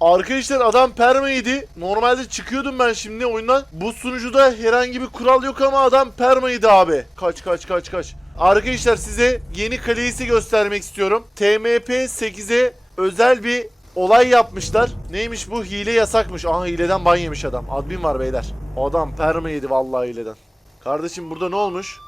Arkadaşlar adam permaydı. Normalde çıkıyordum ben şimdi oyundan. Bu sunucuda herhangi bir kural yok ama adam permaydı abi. Kaç kaç kaç kaç. Arkadaşlar size yeni kaleyi göstermek istiyorum. TMP 8'e özel bir olay yapmışlar. Neymiş bu? Hile yasakmış. Aha hileden ban yemiş adam. Admin var beyler. Adam perma yedi vallahi hileden. Kardeşim burada ne olmuş?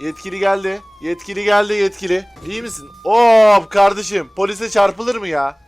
Yetkili geldi. Yetkili geldi yetkili. İyi misin? Hop kardeşim. Polise çarpılır mı ya?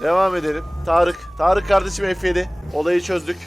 Devam edelim. Tarık. Tarık kardeşim F7. Olayı çözdük.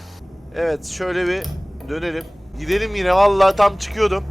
Evet şöyle bir dönelim. Gidelim yine vallahi tam çıkıyordum.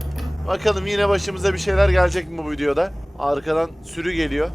Bakalım yine başımıza bir şeyler gelecek mi bu videoda? Arkadan sürü geliyor.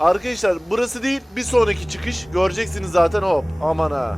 Arkadaşlar burası değil bir sonraki çıkış. Göreceksiniz zaten hop. Aman ha.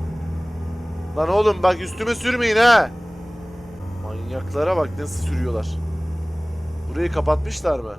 Lan oğlum bak üstüme sürmeyin ha. Manyaklara bak nasıl sürüyorlar. Burayı kapatmışlar mı?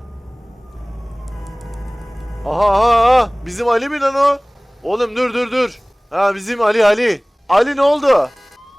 Aha aha aha. Bizim Ali mi lan o? Oğlum dur dur dur. Ha bizim Ali Ali. Ali ne oldu?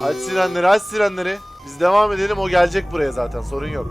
Aç sirenleri aç sirenleri. Biz devam edelim o gelecek buraya zaten sorun yok.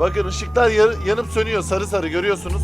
Bakın ışıklar yanıp sönüyor sarı sarı görüyorsunuz.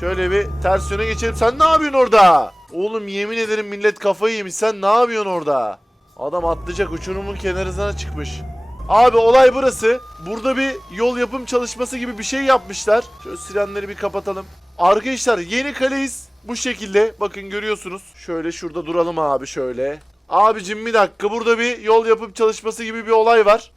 Şöyle bir ters yöne geçelim. Sen ne yapıyorsun orada? Oğlum yemin ederim millet kafayı yemiş. Sen ne yapıyorsun orada? Adam atlayacak uçurumun kenarına çıkmış. Abi olay burası. Burada bir yol yapım çalışması gibi bir şey yapmışlar. Şöyle sirenleri bir kapatalım. Arkadaşlar yeni kaleyiz. Bu şekilde bakın görüyorsunuz. Şöyle şurada duralım abi şöyle. Abicim bir dakika burada bir yol yapım çalışması gibi bir olay var.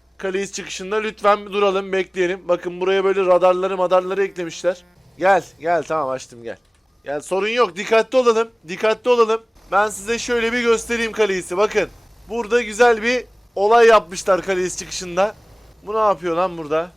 Kaleyiz çıkışında lütfen bir duralım bekleyelim. Bakın buraya böyle radarları madarları eklemişler. Gel gel tamam açtım gel. Gel sorun yok dikkatli olalım. Dikkatli olalım. Ben size şöyle bir göstereyim kaleyisi bakın. Burada güzel bir olay yapmışlar kaleyiz çıkışında. Bu ne yapıyor lan burada?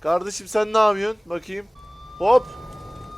Kardeşim sen ne yapıyorsun? Bakayım. Hop.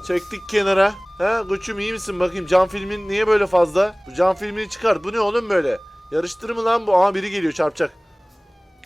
Çektik kenara. He koçum iyi misin bakayım cam filmin niye böyle fazla? Bu cam filmini çıkart. Bu ne oğlum böyle? Yarıştır mı lan bu? Aha biri geliyor çarpacak.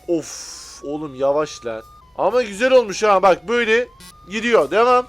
Of oğlum yavaş lan. Ama güzel olmuş ha bak böyle gidiyor. Devam.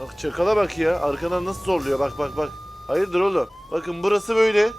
Bak çakala bak ya. Arkadan nasıl zorluyor bak bak bak. Hayırdır oğlum? Bakın burası böyle.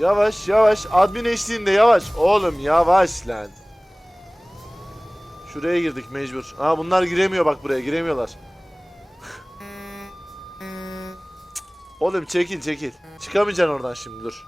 Yavaş yavaş admin eşliğinde yavaş. Oğlum yavaş lan. Şuraya girdik mecbur. Aa bunlar giremiyor bak buraya giremiyorlar. Oğlum çekil çekil. Çıkamayacaksın oradan şimdi dur.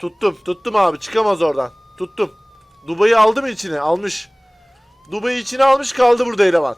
Tuttum tuttum abi çıkamaz oradan. Tuttum. Dubai'yi aldı mı içine? Almış. Dubai'yi içine almış kaldı burada eleman.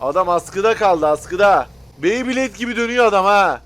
Adam askıda kaldı askıda. Beyblade gibi dönüyor adam ha.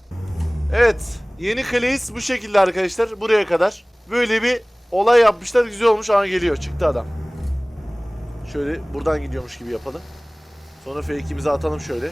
Evet. Yeni kaleyiz bu şekilde arkadaşlar. Buraya kadar. Böyle bir olay yapmışlar. Güzel olmuş. Ama geliyor. Çıktı adam. Şöyle buradan gidiyormuş gibi yapalım. Sonra fake'imizi atalım şöyle.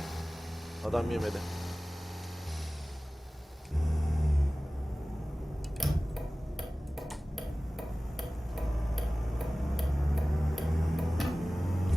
Adam yemedi.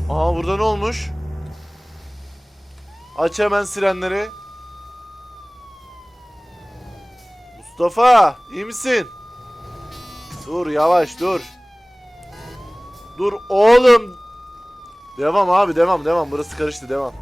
Aha burada ne olmuş? Aç hemen sirenleri. Mustafa iyi misin? Dur yavaş dur. Dur oğlum. Devam abi devam devam burası karıştı devam.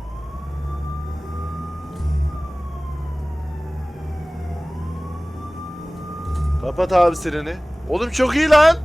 Kapat abi sireni. Oğlum çok iyi lan.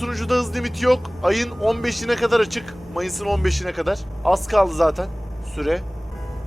Sunucuda hız limiti yok. Ayın 15'ine kadar açık. Mayıs'ın 15'ine kadar. Az kaldı zaten süre.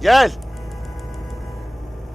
Gel.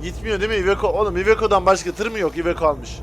Gitmiyor değil mi Iveco? Oğlum Iveco'dan başka tır mı yok? Iveco almış.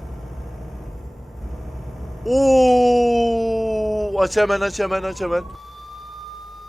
Oo, aç hemen aç hemen aç hemen.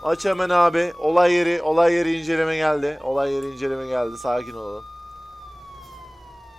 Aç hemen abi. Olay yeri, olay yeri inceleme geldi. Olay yeri inceleme geldi. Sakin olalım.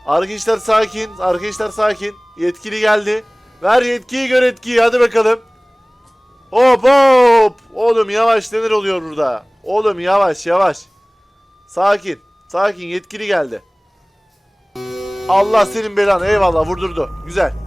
Arkadaşlar sakin. Arkadaşlar sakin. Yetkili geldi. Ver yetkiyi gör etkiyi. Hadi bakalım. Hop hop. Oğlum yavaş neler oluyor burada? Oğlum yavaş yavaş. Sakin. Sakin yetkili geldi. Allah senin belanı. Eyvallah vurdurdu. Güzel.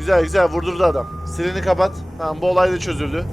Güzel güzel vurdurdu adam. Sireni kapat. Tamam bu olay da çözüldü.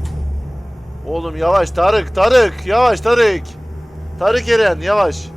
Oğlum yavaş Tarık Tarık yavaş Tarık. Tarık Eren yavaş.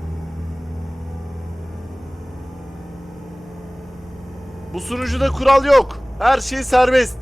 Bu sunucuda kural yok. Her şey serbest.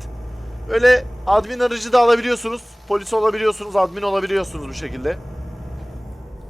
Öyle admin aracı da alabiliyorsunuz. Polis olabiliyorsunuz, admin olabiliyorsunuz bu şekilde.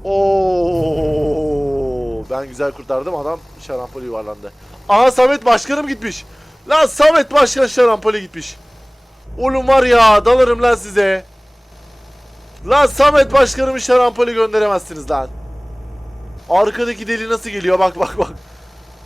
Oo, ben güzel kurtardım. Adam şarampole yuvarlandı. Aha Samet başkanım gitmiş. Lan Samet başkan şarampole gitmiş. Oğlum var ya dalarım lan size. Lan Samet başkanımı şarampole gönderemezsiniz lan. Arkadaki deli nasıl geliyor bak bak bak.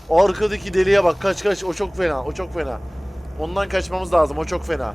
Arkadaki deliye bak kaç kaç o çok fena o çok fena. Ondan kaçmamız lazım o çok fena.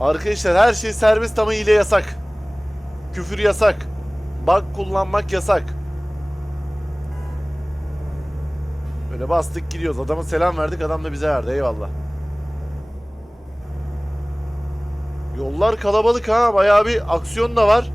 Arkadaşlar her şey serbest ama hile yasak. Küfür yasak. Bug kullanmak yasak. Böyle bastık gidiyoruz. Adama selam verdik adam da bize verdi eyvallah. Yollar kalabalık ha bayağı bir aksiyon da var.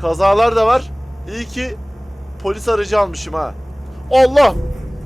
Kazalar da var. İyi ki polis aracı almışım ha. Allah!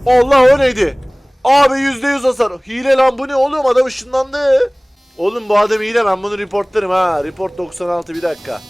Allah o neydi? Abi yüzde yüz hasar. Hile lan bu ne oğlum adam ışınlandı. Oğlum bu adam hile ben bunu reportlarım ha. Report 96 bir dakika.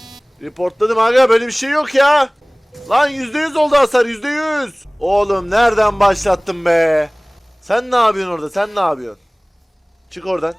Reportladım aga böyle bir şey yok ya. Lan yüzde yüz oldu hasar yüzde yüz. Oğlum nereden başlattın be? Sen ne yapıyorsun orada sen ne yapıyorsun? Çık oradan.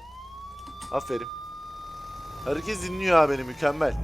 Aferin. Herkes dinliyor ha beni mükemmel.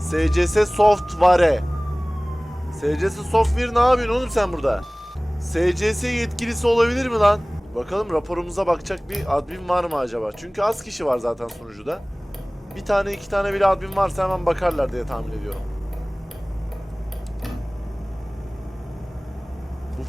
SCS Software. SCS Software ne yapıyorsun oğlum sen burada? SCS yetkilisi olabilir mi lan? Bakalım raporumuza bakacak bir admin var mı acaba? Çünkü az kişi var zaten sunucuda. Bir tane iki tane bile admin varsa hemen bakarlar diye tahmin ediyorum.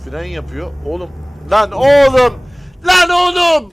Fren yapıyor. Oğlum. Lan oğlum. Lan oğlum.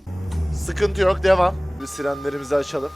Sıkıntı yok devam. Bir sirenlerimizi açalım.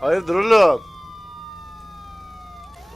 Hayırdır oğlum?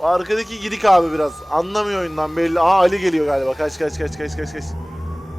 O Arkadaki gidik abi biraz. Anlamıyor oyundan belli. Aha Ali geliyor galiba. Kaç kaç kaç kaç kaç kaç.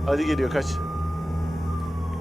Ali geliyor kaç.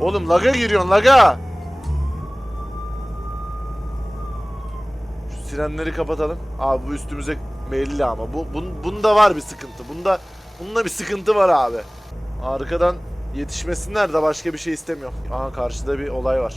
Oğlum laga giriyorsun laga. Şu sirenleri kapatalım. Abi bu üstümüze belli ama. Bu bun, bunda var bir sıkıntı. Bunda bunda bir sıkıntı var abi. Arkadan yetişmesinler de başka bir şey istemiyorum. Aha karşıda bir olay var.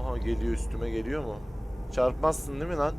Aha geliyor üstüme geliyor mu? Çarpmazsın değil mi lan?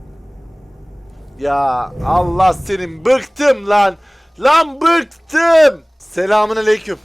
Ya Allah senin bıktım lan. Lan bıktım. Selamun aleyküm.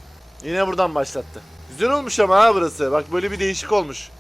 Yine buradan başlattı. Güzel olmuş ama ha burası. Bak böyle bir değişik olmuş.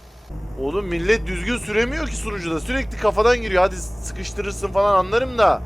Oğlum millet düzgün süremiyor ki sunucuda. Sürekli kafadan giriyor. Hadi sıkıştırırsın falan anlarım da.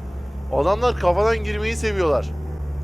Adamlar kafadan girmeyi seviyorlar.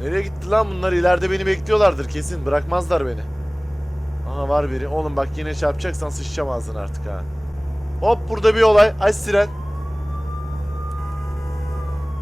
Nereye gitti lan bunlar? İleride beni bekliyorlardır kesin. Bırakmazlar beni. Aha var biri. Oğlum bak yine çarpacaksan sıçacağım ağzına artık ha. Hop burada bir olay. Aç siren.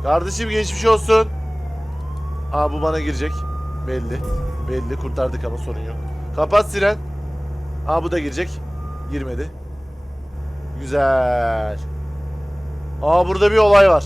Kardeşim geçmiş olsun. Aa bu bana girecek. Belli. Belli kurtardık ama sorun yok. Kapat siren. Aa bu da girecek. Girmedi. Güzel. Aa burada bir olay var.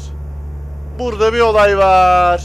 Burada bir olay var.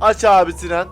Aç abi Sinan.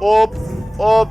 Hop hop.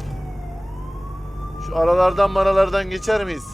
Şu aralardan maralardan geçer miyiz?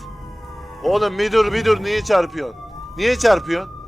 Oğlum bir dur bir dur niye çarpıyorsun? Niye çarpıyorsun?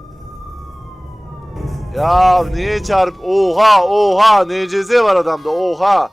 Ya niye çarp? Oha oha NCZ var adamda oha.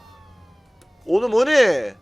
Oğlum o ne?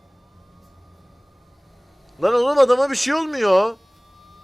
Lan oğlum adama bir şey olmuyor.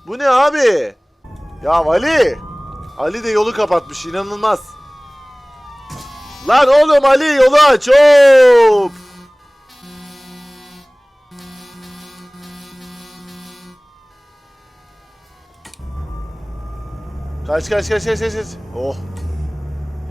Bu ne abi? Ya Ali. Ali de yolu kapatmış inanılmaz. Lan oğlum Ali yolu aç hop. Kaç kaç kaç kaç kaç. Oh.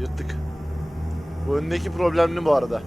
Yırttık. Bu öndeki problemli bu arada.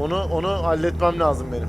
Onu onu halletmem lazım benim.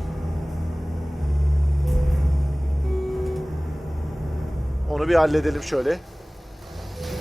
Onu bir halledelim şöyle.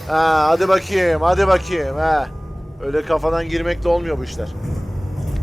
Ha, hadi bakayım, hadi bakayım. Ha. Öyle kafadan girmekle olmuyor bu işler.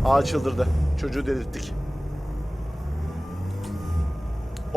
Aa çıldırdı. Çocuğu delirttik.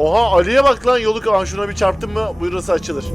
Oha Ali'ye bak lan yolu kalan şuna bir çarptın mı burası açılır.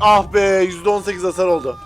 Ah be %18 hasar oldu.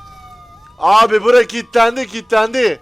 Abi bırak kilitlendi kilitlendi.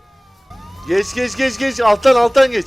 Geç geç geç geç alttan alttan geç.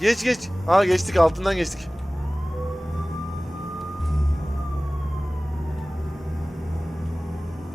Geç geç. Ha geçtik altından geçtik.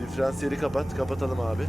Diferansiyeli kapat. Kapatalım abi.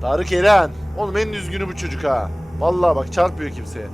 Tarık Eren. Oğlum en düzgünü bu çocuk ha. Vallahi bak çarpmıyor kimseye.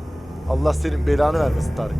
Allah senin belanı vermesin Tarık.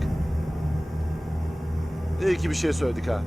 İyi ki bir şey söyledik ha.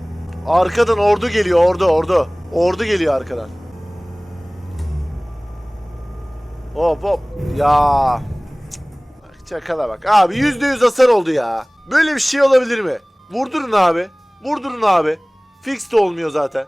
Arkadan ordu geliyor ordu ordu. Ordu geliyor arkadan. Hop hop. Ya. Çakala bak. Abi yüzde yüz hasar oldu ya. Böyle bir şey olabilir mi? Vurdurun abi. Vurdurun abi. Fix de olmuyor zaten.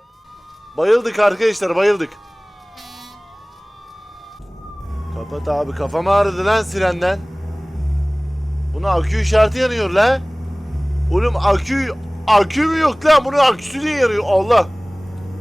Bayıldık arkadaşlar bayıldık. Kapat abi kafam ağrıdı lan sirenden. Buna akü işareti yanıyor lan. Oğlum akü akü mü yok lan? Bunun aküsü niye yanıyor? Allah.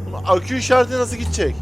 Bunun akü işareti nasıl gidecek?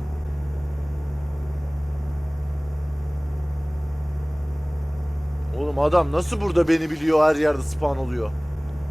Oğlum adam nasıl burada beni biliyor her yerde spawn oluyor.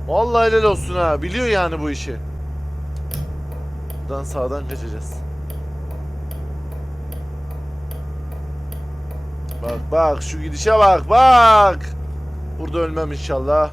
Vallahi helal olsun ha. Biliyor yani bu işi. Buradan sağdan kaçacağız. Bak bak şu gidişe bak bak. Burada ölmem inşallah.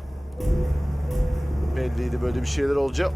Belliydi böyle bir şeyler olacak.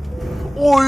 Oy!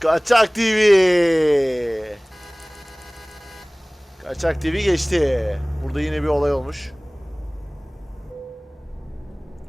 Kaçak TV. Kaçak TV geçti. Burada yine bir olay olmuş.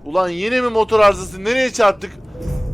Ulan yine mi motor arızası? Nereye çarptık?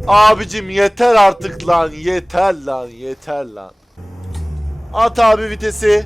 Abicim yeter artık lan. Yeter lan. Yeter lan. At abi vitesi.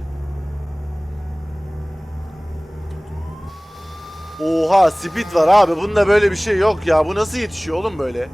Oha speed var abi. Bunda böyle bir şey yok ya. Bu nasıl yetişiyor oğlum böyle?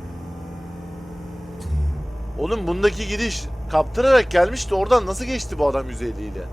Oğlum bundaki gidiş kaptırarak gelmişti. Oradan nasıl geçti bu adam 150 ile?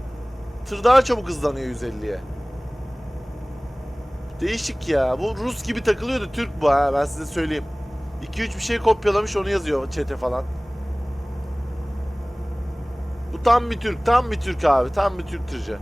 Tır daha çabuk hızlanıyor 150'ye. Değişik ya. Bu Rus gibi takılıyordu. Türk bu ha. Ben size söyleyeyim. 2-3 bir şey kopyalamış onu yazıyor çete falan. Tam bir Türk. Tam bir Türk abi. Tam bir Türk tırcı.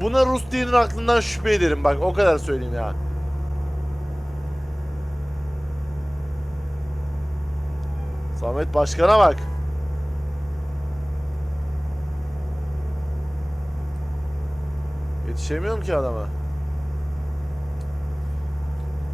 Buna Rus diyenin aklından şüphe ederim. Bak o kadar söyleyeyim ya. Samet Başkan'a bak. Yetişemiyorum ki adama.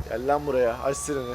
Gel lan buraya. Aç sireni.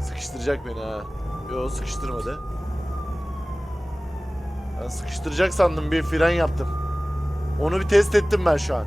Sıkıştıracak beni ha. Yo sıkıştırmadı. Ben sıkıştıracak sandım bir fren yaptım. Onu bir test ettim ben şu an.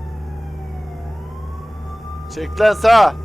Çek lan sağa.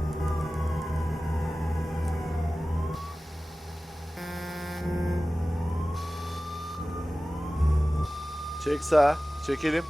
Çek sağa. Çekelim.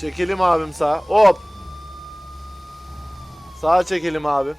Çekelim abim sağa. Hop. Sağa çekelim abim.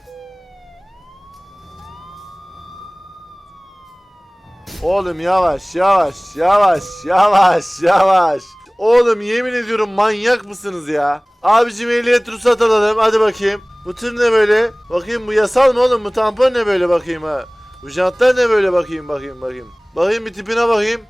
Oğlum yavaş yavaş yavaş yavaş yavaş. Oğlum yemin ediyorum manyak mısınız ya? Abicim ehliyet ruhsat alalım hadi bakayım. Bu tır ne böyle? Bakayım bu yasal mı oğlum? Bu tampon ne böyle bakayım ha? Bu jantlar ne böyle bakayım bakayım bakayım. Bakayım bir tipine bakayım.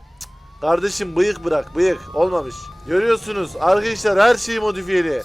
Kardeşim bıyık bırak bıyık olmamış. Görüyorsunuz arkadaşlar her şeyi modifiyeli.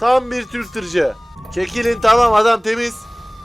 Tam bir Türk tırcı. Çekilin tamam adam temiz.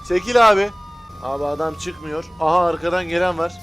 Çekil abi. Abi adam çıkmıyor. Aha arkadan gelen var.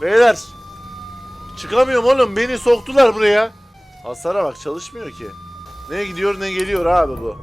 Beyler. Çıkamıyorum oğlum beni soktular buraya. Hasara bak çalışmıyor ki. Ne gidiyor ne geliyor abi bu.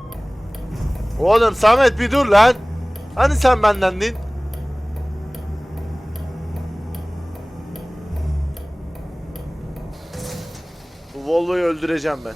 Oğlum Samet bir dur lan. Hani sen bendendin? Bu Volvo'yu öldüreceğim ben.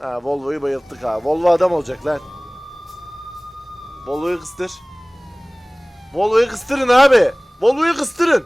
Ha Volvo'yu bayılttık ha. Volvo adam olacak lan. Volvo'yu kıstır. Volvo'yu kıstırın abi. Volvo'yu kıstırın.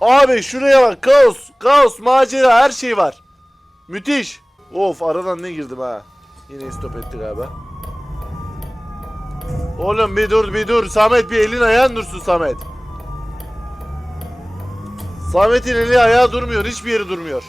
Abi şuraya bak. Kaos, kaos, macera her şey var. Müthiş. Of aradan ne girdim ha. Yine stop etti galiba. Oğlum bir dur bir dur. Samet bir elin ayağın dursun Samet. Samet'in eli ayağı durmuyor. Hiçbir yeri durmuyor.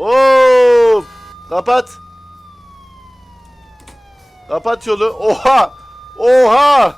Hop! Kapat. Kapat yolu. Oha! Oha!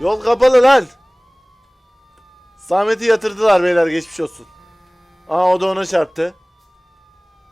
Yol kapalı lan. Samet'i yatırdılar beyler geçmiş olsun. Aa o da ona çarptı.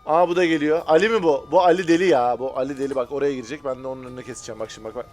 Aa bu da geliyor. Ali mi bu? Bu Ali deli ya. Bu Ali deli bak oraya girecek. Ben de onun önüne keseceğim. Bak şimdi bak bak.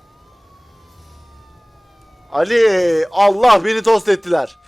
Ali! Allah beni tost ettiler.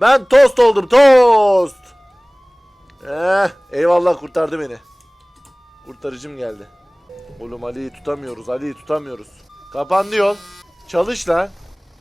Ben tost oldum tost. Eh, eyvallah kurtardı beni. Kurtarıcım geldi. Oğlum Ali'yi tutamıyoruz. Ali'yi tutamıyoruz. Kapandı yol. Çalış lan.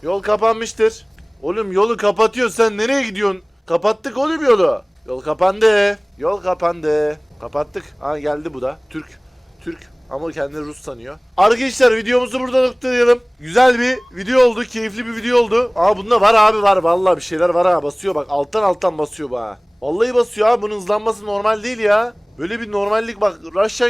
Yol kapanmıştır. Oğlum yolu kapatıyor. Sen nereye gidiyorsun? Kapattık oğlum yolu. Yol kapandı. Yol kapandı. Kapattık. Ha geldi bu da. Türk. Türk. Ama kendini Rus sanıyor. Arkadaşlar videomuzu burada noktalayalım. Güzel bir video oldu. Keyifli bir video oldu. Aa bunda var abi var. Vallahi bir şeyler var ha. Basıyor bak. Alttan alttan basıyor bu ha. Vallahi basıyor abi. Bunun hızlanması normal değil ya. Böyle bir normallik bak. Russian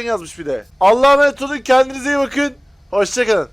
yazmış bir de. Allah'a emanet olun. Kendinize iyi bakın. Hoşçakalın.